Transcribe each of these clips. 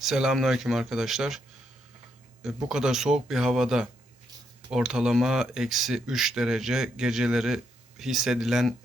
Selamünaleyküm arkadaşlar. E, Bu kadar soğuk bir havada ortalama eksi 3 derece geceleri hissedilen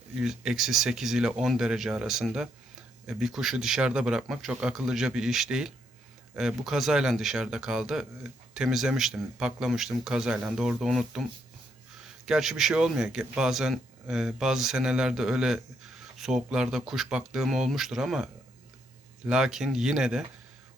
eksi 8 ile 10 derece arasında e, bir kuşu dışarıda bırakmak çok akıllıca bir iş değil. E, Bu kazayla dışarıda kaldı. Temizlemiştim, paklamıştım kazayla da orada unuttum. Gerçi bir şey olmuyor. Bazen bazı senelerde öyle soğuklarda kuş baktığım olmuştur ama lakin yine de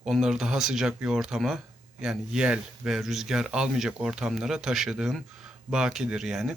onları daha sıcak bir ortama yani yel ve rüzgar almayacak ortamlara taşıdığım bakidir yani.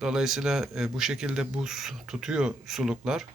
Dolayısıyla e, bu şekilde buz tutuyor suluklar.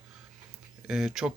E, çok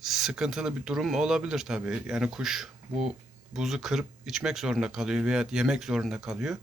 sıkıntılı bir durum olabilir tabii. Yani kuş bu buzu kırıp içmek zorunda kalıyor veya yemek zorunda kalıyor.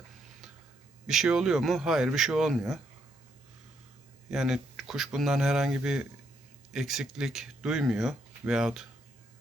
Bir şey oluyor mu? Hayır bir şey olmuyor. Yani kuş bundan herhangi bir eksiklik duymuyor veyahut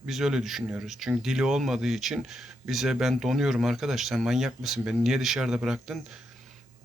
biz öyle düşünüyoruz. Çünkü dili olmadığı için bize ben donuyorum arkadaş sen manyak mısın beni niye dışarıda bıraktın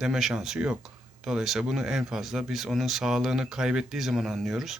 deme şansı yok. Dolayısıyla bunu en fazla biz onun sağlığını kaybettiği zaman anlıyoruz.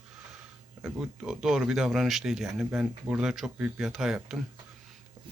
E, Bu do- doğru bir davranış değil yani. Ben burada çok büyük bir hata yaptım.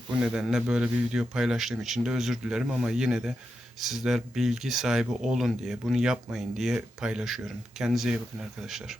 Bu nedenle böyle bir video paylaştığım için de özür dilerim ama yine de sizler bilgi sahibi olun diye, bunu yapmayın diye paylaşıyorum. Kendinize iyi bakın arkadaşlar.